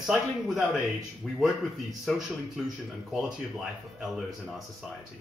Cycling Without Age, we work with the social inclusion and quality of life of elders in our society.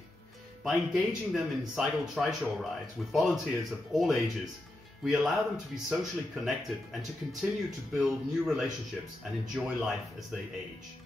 By engaging them in cycle trishaw rides with volunteers of all ages, we allow them to be socially connected and to continue to build new relationships and enjoy life as they age.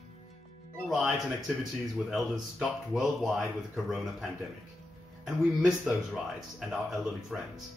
All rides and activities with elders stopped worldwide with the corona pandemic. And we miss those rides and our elderly friends.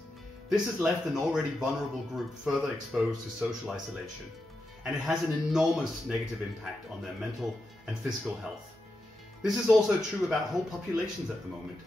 This has left an already vulnerable group further exposed to social isolation. And it has an enormous negative impact on their mental and physical health. This is also true about whole populations at the moment.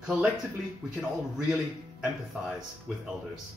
Collectively, we can all really empathize with elders.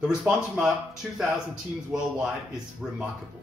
The response from our 2,000 teams worldwide is remarkable.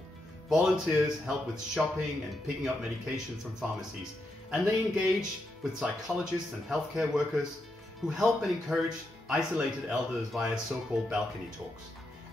Volunteers help with shopping and picking up medication from pharmacies, and they engage with psychologists and healthcare workers who help and encourage isolated elders via so-called balcony talks.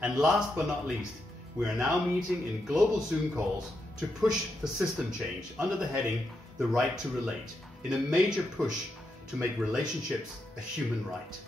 And last but not least, we are now meeting in global Zoom calls to push for system change under the heading The Right to Relate, in a major push to make relationships a human right.